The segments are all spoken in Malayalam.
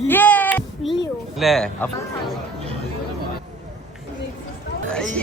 അല്ലേ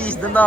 ഇതെന്താ?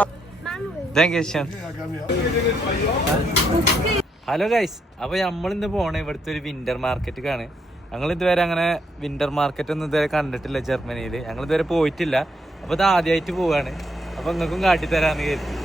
ഹലോ ഗൈസ് അപ്പൊ നമ്മൾ ഇന്ന് പോണേ ഇവിടുത്തെ ഒരു വിന്റർ മാർക്കറ്റ് മാർക്കറ്റിക്കാണ് ഞങ്ങൾ ഇതുവരെ അങ്ങനെ വിന്റർ മാർക്കറ്റ് ഒന്നും ഇതുവരെ കണ്ടിട്ടില്ല ജർമ്മനിയിൽ ഞങ്ങൾ ഇതുവരെ പോയിട്ടില്ല. അപ്പൊ ഇത് ആദ്യമായിട്ട് പോവാണ്. അപ്പൊ നിങ്ങൾക്കും കാട്ടിത്തരാന്ന് കരുതി.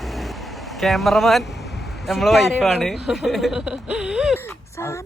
ക്യാമറമാൻ നമ്മളെ വൈഫാണ്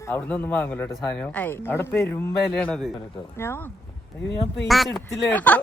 അവിടുന്ന് ഒന്നും വാങ്ങൂല കേട്ടോ സാധനം. അവിടെ പെരുമ്പലയാണത് കേട്ടോ ഞാൻ അയ്യോ ഞാൻ പൈസ എടുത്തില്ല കേട്ടോ.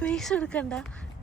പൈസ എടുക്കണ്ട.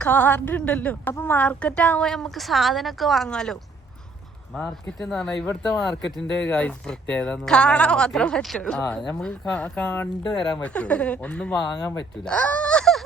കാർഡ് ഉണ്ടല്ലോ. അപ്പൊ മാർക്കറ്റ് ആകുമ്പോ നമുക്ക് സാധനമൊക്കെ വാങ്ങാലോ. മാർക്കറ്റ് എന്ന് പറഞ്ഞാൽ ഇവിടുത്തെ മാർക്കറ്റിന്റെ പ്രത്യേകത കാണാൻ പറ്റുള്ളൂ. ആ നമുക്ക് കണ്ടു വരാൻ പറ്റുള്ളൂ. ഒന്നും വാങ്ങാൻ പറ്റൂല.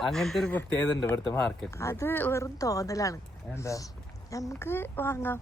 അങ്ങനത്തെ ഒരു പ്രത്യേകത ഉണ്ട് ഇവിടുത്തെ മാർക്കറ്റ് അത് വെറും തോന്നലാണ്. എന്താ? നമുക്ക് വാങ്ങാം.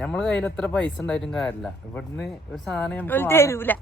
നമ്മളെ കയ്യിൽ എത്ര പൈസ ഉണ്ടായിട്ടും കാര്യമില്ല. ഇവിടുന്ന് ഒരു സാധനം തരൂല.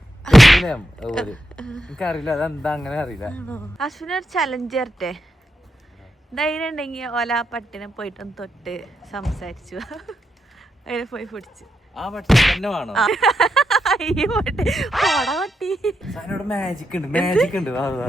എനിക്കറിയില്ല അതെന്താ അങ്ങനെ അറിയില്ല. അശ്വിന് ഒരു ചലഞ്ച് തരട്ടെ ധൈര്യം ഉണ്ടെങ്കിൽ ഓല ആ പട്ടിനെ പോയിട്ടൊന്ന് തൊട്ട് സംസാരിച്ചു. അതിനെ പോയി പിടിച്ചു. ആ പട്ടി തന്നെ വേണോ? ഈ പട്ടി. പോടാ പട്ടി. മാജിക് ഉണ്ട് മാജിക് ഉണ്ട്. വാ, വാ.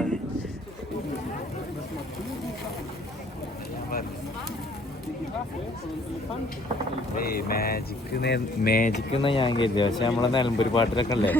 ഏയ് മാജിക് മാജിക് എന്നാ ഞാൻ കരുതി. പക്ഷെ നമ്മളെ നിലമ്പൂർ പാട്ടിലൊക്കെ അല്ലേ?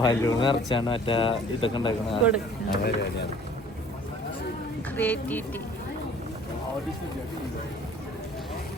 ബലൂൺ നിറച്ചാണ് മറ്റേ ഇതൊക്കെ ഉണ്ടാക്കുന്നത് ക്രിയേറ്റിവിറ്റി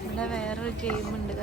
ഇവിടെ വേറൊരു ഗെയിം ഉണ്ട്.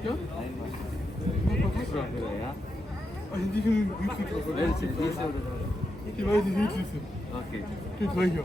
Yeah! Je weiß het niet wissen. Okay. Die weiß hier.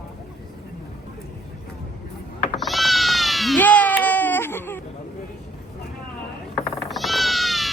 Yeah!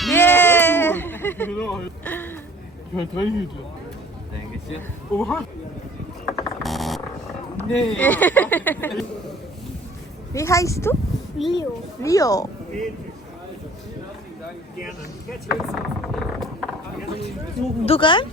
Yeah! Ich drei Hüte. Oha! Nee! Wie heißt du? Leo. Leo. Gerne. Du gehst?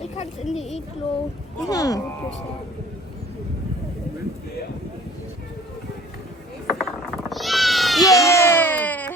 Ik kann es in die iglo. Mhm. Yeah!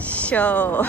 Show.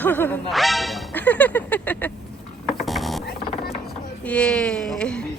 Yeah.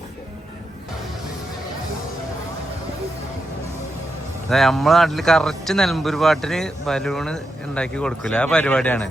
നമ്മളെ നാട്ടിൽ കറക്റ്റ് നിലമ്പൂർ പാട്ടിന് ബലൂണ് ഉണ്ടാക്കി കൊടുക്കൂല ആ പരിപാടിയാണ്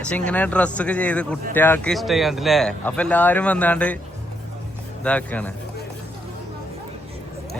പക്ഷെ ഇങ്ങനെ ഡ്രസ്സൊക്കെ ചെയ്ത് കുട്ടികൾക്ക് ഇഷ്ടമായില്ലേ അപ്പൊ എല്ലാരും വന്നാണ്ട് ഇതാക്കാണ്.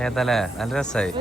ഏതല്ലേ നല്ല രസായി.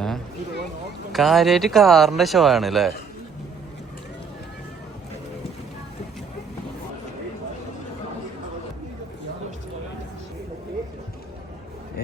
ഏ? കാര്യായിട്ട് കാറിന്റെ ഷോ ആണ് അല്ലേ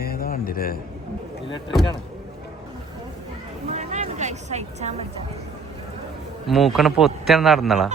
ഏതാ വണ്ടിയില്ലേ ഇലക്ട്രിക് ആണ് മൂക്കണ പൊത്തിയാണ് നടന്നളാ.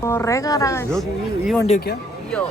കൊറേ ഈ വണ്ടി ഒക്കെയാ അയ്യോ.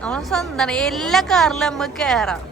നമ്മളെ സ്വന്തമാണ് എല്ലാ കാറിലും നമുക്ക് കേറാം.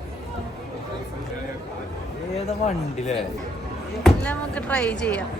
ഏതാ വണ്ടിയില്ലേ എല്ലാം നമുക്ക് ട്രൈ ചെയ്യാം.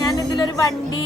ഞാൻ ഇതിലൊരു വണ്ടി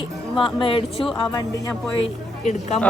മേടിച്ചു. ആ വണ്ടി ഞാൻ പോയി എടുക്കാൻ.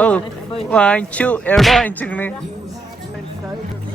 വാങ്ങിച്ചു. എവിടെ വാങ്ങിച്ചിക്കണ്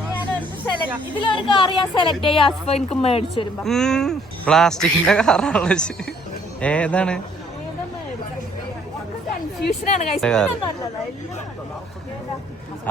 ഞാനൊരു ഇതിലൊരു കാർ ഞാൻ സെലക്ട് ചെയ്യാം അസ്ഫ എനിക്ക് മേടിച്ചു വരുമ്പോ പ്ലാസ്റ്റിക്കിന്റെ കാറാണല്ലോ ഏതാണ്?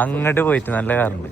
അങ്ങോട്ട് പോയിട്ട് നല്ല കാറുണ്ട്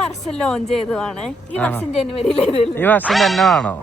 വർഷം ലോഞ്ച് ചെയ്തതാണ്. ഈ വർഷം ജനുവരിയിൽ ഈ വർഷം തന്നെ ആണോ?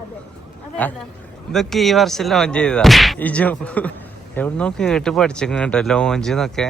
ഇതൊക്കെ ഈ വർഷം ലോഞ്ച് ചെയ്തതാ. ഇജു എവിടുന്നോ കേട്ട് പഠിച്ചേക്കണ് കേട്ടോ ലോഞ്ച് എന്നൊക്കെ.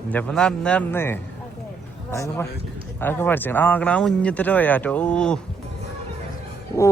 എന്റെ ഒപ്പം നടന്ന് നടന്ന്. അതൊക്കെ അതൊക്കെ പഠിച്ചേക്കണ പോയാട്ടോ ആ മുന്നത്തെ ഓ ഓ.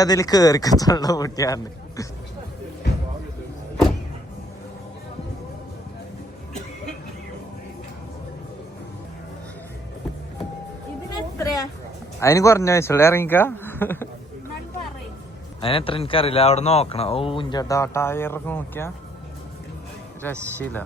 അതിൽ കേറിക്കത്തുള്ള കുട്ടിയാണ് അതിന് കുറഞ്ഞ വയസ്സുള്ള. ഇറങ്ങിക്ക. അതിനെത്ര എനിക്കറിയില്ല. അവിടെ നോക്കണം. ഓ ചേട്ടാ ടയറൊക്കെ നോക്കിയാ. രക്ഷയില്ല.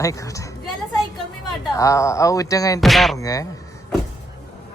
ആയിക്കോട്ടെ. ആ ഊറ്റം കഴിഞ്ഞിട്ട് ഇറങ്ങേ.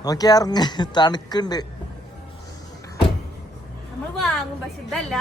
നോക്കി ഇറങ്ങ്. തണുക്കുണ്ട്. നമ്മൾ വാങ്ങും. പക്ഷെ ഇതല്ല.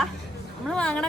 നമ്മൾ വാങ്ങണ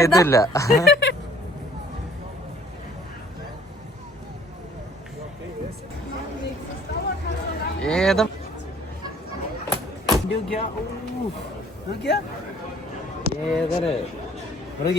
ഏതില്ല. ഏതും?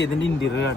ഇതിന്റെ ഇന്റീരിയർ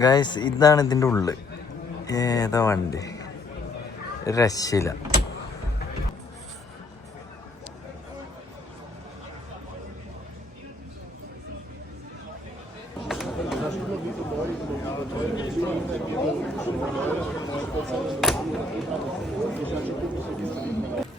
ഗൈസ് ഇതാണ് ഇതിന്റെ ഉള്ളിൽ ഏതാ വണ്ടി? രക്ഷയില്ല.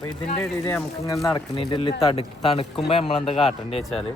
അപ്പൊ ഇതിന്റെ ഇടയിൽ നമുക്ക് ഇങ്ങനെ നടക്കുന്നതിന്റെ തണു തണുക്കുമ്പോ നമ്മളെന്താ കാട്ടേണ്ടി വെച്ചാൽ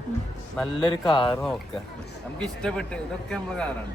നല്ലൊരു കാർ നോക്കുക. നമുക്ക് ഇഷ്ടപ്പെട്ട് ഇതൊക്കെ നമ്മളെ കാറാണ്.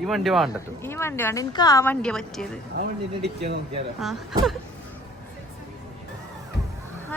ഈ വണ്ടി വേണ്ടട്ടോ. ഈ വണ്ടി വേണ്ട. എനിക്ക് ആ വണ്ടിയാ പറ്റിയത്. ആ വണ്ടിന്റെ ഡിക്കിയാ നോക്കിയാലോ.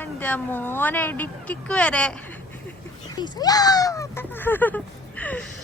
എന്റെ മോനെ ഡിക്കിക്ക് വരെ.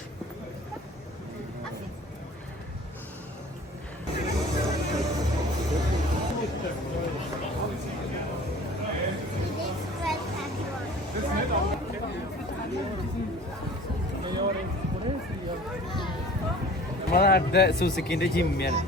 നാട്ടിലെ സുസുക്കിന്റെ ജിമ്മിയാണ്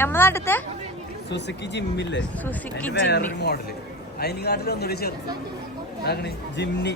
നമ്മളെ സുസുക്കി ജിമ്മില്ലേ സുസുക്കി വേറൊരു മോഡൽ അതിനെക്കാട്ടിലും ഒന്നുകൂടി ചെറുത് ഇതാക്കണേ, ജിംനി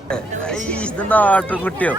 ഇതെന്താ ആട്ടുകുട്ടിയോ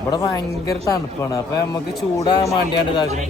ഇവിടെ ഭയങ്കര തണുപ്പാണ്. അപ്പൊ നമുക്ക് ചൂടാകാൻ വേണ്ടിയാണ് ഇതാക്കണേ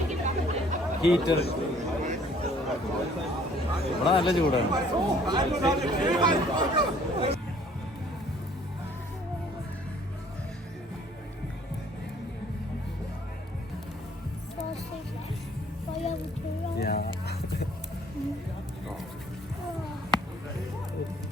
ഹീറ്റർ ഇവിടെ നല്ല ചൂടാണ്.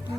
Yeah,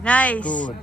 nice. good.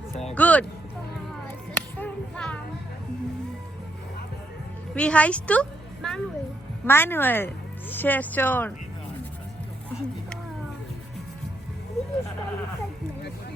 We gut. gut. Oh, Manuel. Manuel,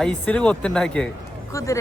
ഐസിൽ കൊത്തുണ്ടാക്കിയേ. കുതിര.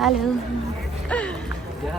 ഹലോ. Ja,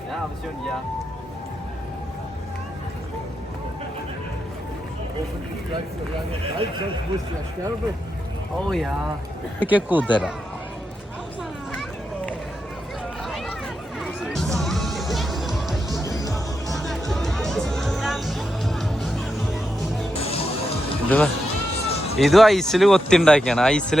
ഇത് ഐസിൽ ഇതും ഉണ്ടാക്കിയാണ് ഐസിൽ.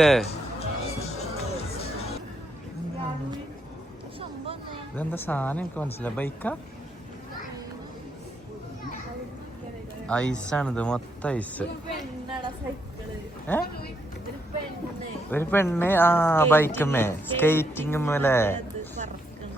ഇതെന്താ സാധനം എനിക്ക് മനസ്സിലായി. ബൈക്കാ? ഐസാണിത് മൊത്തം ഐസ്. ഒരു പെണ്ണ്. ആ ബൈക്കമ്മേ. സ്കേറ്റിംഗമ്മല്ലേ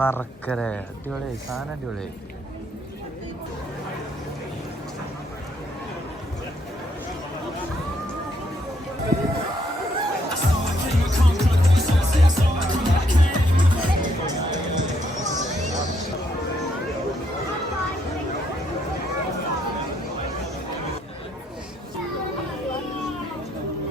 പറക്കരെ അടിപൊളിയായി. സാധനം അടിപൊളിയായി.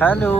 ഹലോ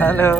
ഹലോ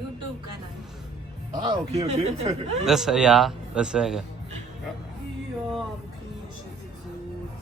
യൂട്യൂബ് കാണാൻ Ah, okay, okay. Das, ja, das wäre. Ja, ich schätze so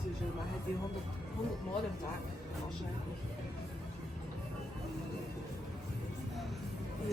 zwischen, man hat die 100, 100 Mal am Tag wahrscheinlich.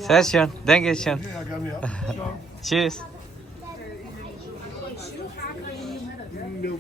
Sehr schön, danke schön. ja, gerne, ja. Ciao. Tschüss. Hm, Ja.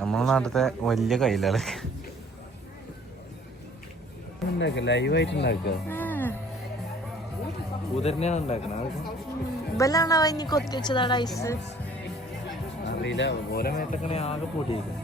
നമ്മളെ നാട്ടിലത്തെ വലിയ കയ്യിലാണ് ലൈവായിട്ട് ഉണ്ടാക്കുക കുതിരനെയാണ് ഉണ്ടാക്കണ ഇബലാണോ ഇനി കൊത്തി വെച്ചതാണ് ഐസ് അറിയില്ല ഓരോ മേത്തക്കണെ ആകെ പൊടിയേക്കും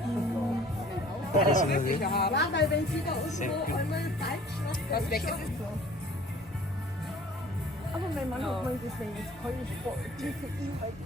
Aber mein Mann hat mal gesehen, das kann ich vor. Diese E-Bike.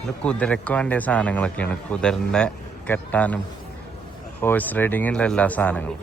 ഇത് കുതിരക്ക് വേണ്ടിയ സാധനങ്ങളൊക്കെയാണ് കുതിരന്റെ കെട്ടാനും ഹോഴ്സ് റൈഡിങ്ങിലുള്ള എല്ലാ സാധനങ്ങളും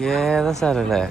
Jede Seite leer.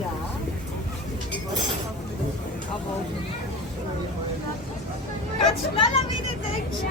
Ja. Aber. Ganz schneller wie du denkst.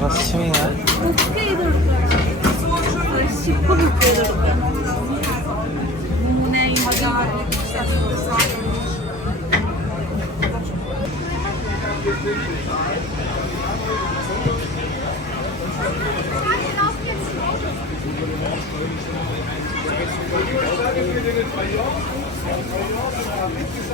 Was schön, ne?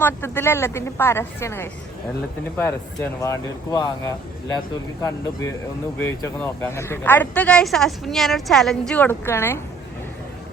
മൊത്തത്തിൽ എല്ലാത്തിന്റെ പരസ്യാണ് കഴിച്ചു എല്ലാത്തിനും പരസ്യമാണ് വാണ്ടിയവർക്ക് വാങ്ങാം. ഇല്ലാത്തവർക്ക് കണ്ട് ഒന്ന് ഉപയോഗിച്ചൊക്കെ നോക്കാം. അങ്ങനത്തെ അടുത്ത കഴിച്ച് ആസിഫ് ഞാനൊരു ചലഞ്ച് കൊടുക്കുകയാണ്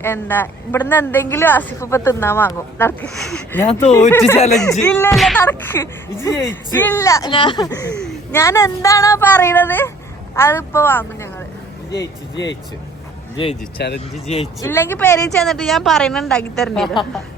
എന്താ ഇവിടുന്ന് എന്തെങ്കിലും ആസിഫ് ഇപ്പൊ തിന്നാൻ വാങ്ങും. നടക്ക്. ഞാൻ തോറ്റു ചലഞ്ച് ഇല്ല ഇല്ല നടക്ക്. ജയിച്ചു. ഇല്ല ഞാൻ- എന്താണോ പറയണത് അതിപ്പോ വാങ്ങും ഞങ്ങൾ. ജയിച്ചു ജയിച്ചു. ജയിച്ചു. ചലഞ്ച് ജയിച്ചു. ഇല്ലെങ്കിൽ പേര് ചെന്നിട്ട് ഞാൻ പറയുന്നുണ്ടാക്കി ഉണ്ടാക്കി തരേണ്ടി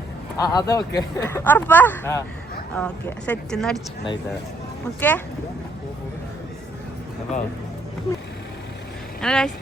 അതൊക്കെ ഉറപ്പാ? ഓക്കെ സെറ്റ് അടിച്ചു. ഓക്കെ?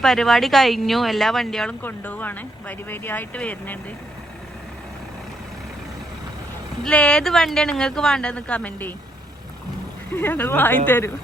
പരിപാടി കഴിഞ്ഞു. എല്ലാ വണ്ടികളും കൊണ്ടുപോവാണ്. വരി വരിയായിട്ട് വരുന്നുണ്ട്. ഇതിലേത് വണ്ടിയാണ് നിങ്ങൾക്ക് വേണ്ടതെന്ന് കമന്റ് ചെയ്യും. ഞങ്ങൾ തരും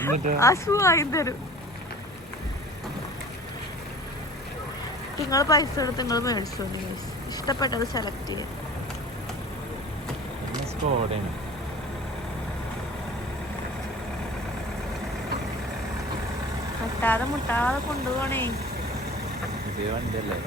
എന്നിട്ട്? അസു വാങ്ങി തരും നിങ്ങൾ പൈസ എടുത്ത് നിങ്ങൾ മേടിച്ചോ. ഇഷ്ടപ്പെട്ടത് സെലക്ട് ചെയ്യാം. സ്കോഡിങ് മുട്ടാതെ മുട്ടാതെ കൊണ്ടുപോകണേ ഇതേ വണ്ടിയല്ലേ?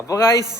അപ്പൊ ഗൈസ്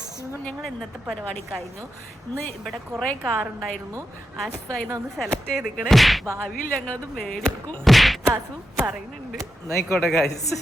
ഞങ്ങൾ ഇന്നത്തെ പരിപാടി കഴിഞ്ഞു. ഇന്ന് ഇവിടെ കുറെ കാർ ഉണ്ടായിരുന്നു. ആസിഫ് ഒന്ന് സെലക്ട് ചെയ്തിക്കണേ. ഭാവിയിൽ ഞങ്ങളത് മേടിക്കും. ആസു പറയുന്നുണ്ട്. എന്നായിക്കോട്ടെ ഗൈസ്.